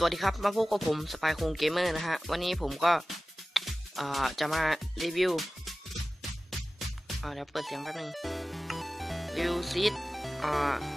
สวัสดีครับ มาพบกับผมสปายคงเกมเมอร์นะฮะ วันนี้ผมก็จะมารีวิวเดี๋ยวเปิดเสียงแป๊บนึงรีวิวซีด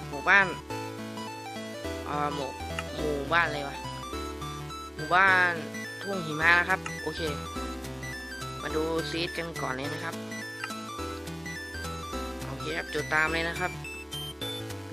หมู่บ้านหมู่หมู่บ้านอะไรวะหมู่บ้านทุ่งหิมะนะครับ โอเค มาดูซีดกันก่อนเลยนะครับ โอเคครับ จุดตามเลยนะครับ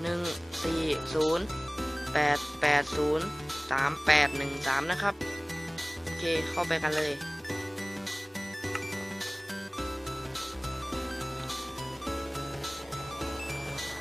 หนึ่งสี่ศูนย์แปดแปดศูนย์ สามแปดหนึ่งสามนะครับ โอเคเข้าไปกันเลย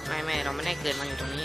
ไม่ไม่เราไม่ได้เกิดมาอยู่ตรงนี้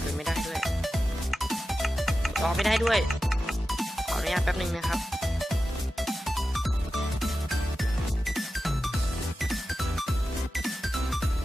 เกิดไม่ได้ด้วยรอไม่ได้ด้วย ขออนุญาตแป๊บหนึ่งนะครับ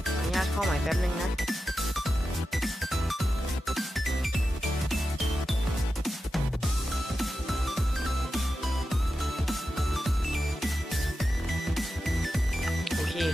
ขออนุญาตเข้าใหม่แป๊บหนึ่งนะ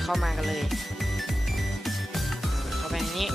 เข้ามากันเลย เข้าไปนี้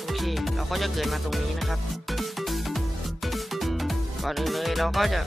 โอเคเราก็จะเกิดมาตรงนี้นะครับ ก่อนอื่นเลยเราก็จะ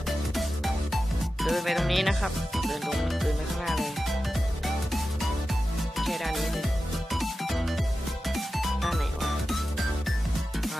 เดินไปตรงนี้นะครับ เดินตรงเดินไปข้างหน้าเลย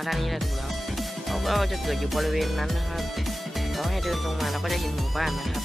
อ่าด้านี้แหละถูกแล้วเราก็จะเกิดอยู่บริเวณนั้นนะครับ เราให้เดินตรงมาเราก็จะเห็นหมู่บ้านนะครับ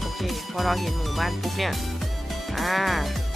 โอเค พอเราเห็นหมู่บ้านปุ๊บเนี่ย อ่า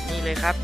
นี่เลยครับ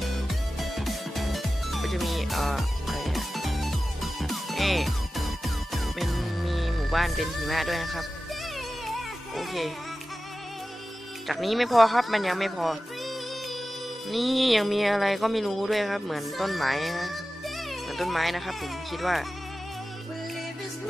ก็จะมีเอ่ออะไรเนี่ยเอ๊ะเป็นมีหมู่บ้านเป็นหิมะด้วยนะครับ โอเค จากนี้ไม่พอครับ มันยังไม่พอ นี่ยังมีอะไรก็ไม่รู้ด้วยครับ เหมือนต้นไม้นะ มือนต้นไม้นะครับผมคิดว่า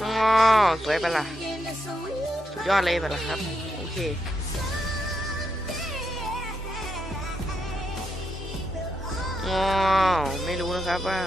อ๋อสวยปะล่ะสุดยอดเลยปะล่ะครับ โอเคอ๋อไม่รู้นะครับว่า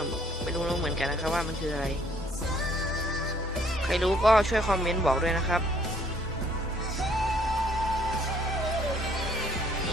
ไม่รู้เหมือนกันนะครับว่ามันคืออะไร ใครรู้ก็ช่วยคอมเมนต์บอกด้วยนะครับ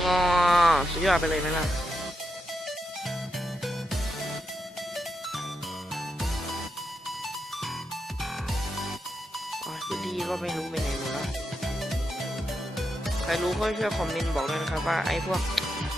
อ๋อสุดยอดไปเลยไหมล่ะ อ๋อพื้นที่ก็ไม่รู้ไปไหนหมดแล้ว ใครรู้ก็ช่วยคอมเมนต์บอกด้วยนะครับว่าไอ้พวก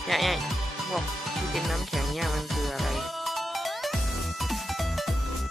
เนี่ยๆพวกที่เป็นน้ำแข็งเนี่ยมันคืออะไร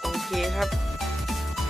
โอเคครับ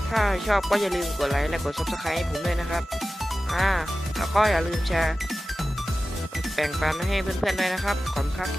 ถ้าชอบก็อย่าลืมกดไลค์และกด subscribe ให้ผมด้วยนะครับ อ่า แล้วก็อย่าลืมแชร์ แบ่งปันให้เพื่อนๆด้วยนะครับ ขอบคุณครับ